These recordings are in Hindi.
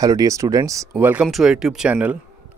Hello dear students welcome to YouTube channel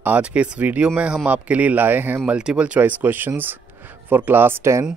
आज के इस वीडियो में हम आपके लिए लाए हैं multiple choice questions for class ten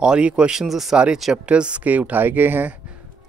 और ये क्वेश्चंस सारे चैप्टर्स के उठाए गए हैं।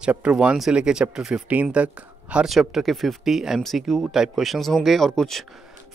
चैप्टर वन से लेकर चैप्टर फिफ्टीन तक। हर चैप्टर के फिफ्टी एमसीक्यू टाइप क्वेश्चंस होंगे और कुछ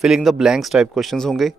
filling the blanks type questions होंगे।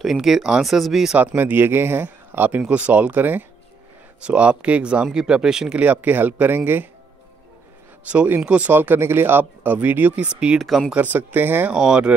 तो इनके आंसर्स भी साथ में दिए गए हैं। आप इनको सॉल्व करें। सो so, आपके एग्ज़ाम की प्रेपरेशन के लिए आपके हेल्प करेंगे। सो so, इनको सॉल्व करने के लिए आप वीडियो की स्पीड कम कर सकते हैं और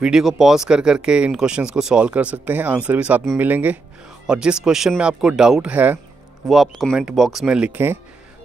वीडियो को पॉज कर करके इन क्वेश्चंस को सॉल्व कर सकते हैं। आंसर भी साथ में मिलेंगे। और जिस क्वेश्चन में आपको डाउट है वो आप कमेंट बॉक्स में लिखें।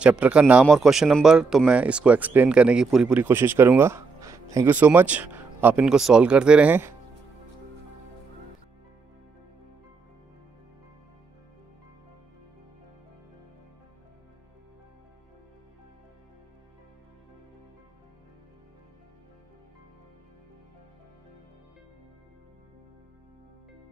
चैप्टर का नाम और क्वेश्चन नंबर तो मैं इसको एक्सप्लेन करने की पूरी पूरी कोशिश करूँगा। थैंक यू सो मच आप इनको सॉल्व करते रहें।